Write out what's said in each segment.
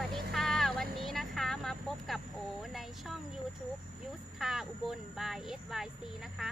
วัสดีค่ะ วันนี้นะคะมาพบกับโอในช่อง YouTube u s c a อุบล by SYC นะคะ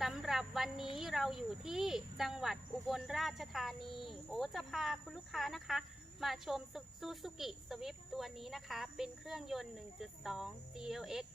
สำหรับวันนี้เราอยู่ที่จังหวัดอุบลราชธานี โอจะพาคุณลูกค้านะคะ มาชมซูซูกิสวิฟตัวนี้นะคะ เป็นเครื่องยนต์ 1.2 GLX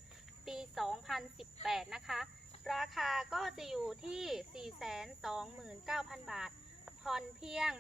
ปี 2018 นะคะ ราคาก็จะอยู่ที่ 429,000 บาท ผ่อนเพียง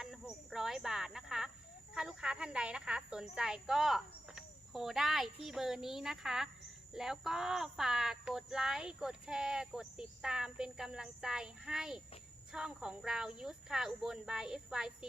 7,600 บาทนะคะถ้าลูกค้าท่า นใดนะคะ สนใจก็โทรได้ที่เบอร์นี้นะคะ แล้วก็ฝากกดไลค์ กดแชร์ กดติดตามเป็นกำลังใจให้ช่องของเรา u s คาอุบล by SYC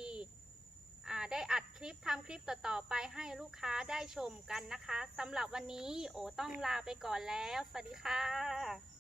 อ่าได้อัดคลิปทำคลิปต่อๆไปให้ลูกค้าได้ชมกันนะคะสำหรับวันนี้โอต้องลาไปก่อนแล้ว สวัสดีค่ะ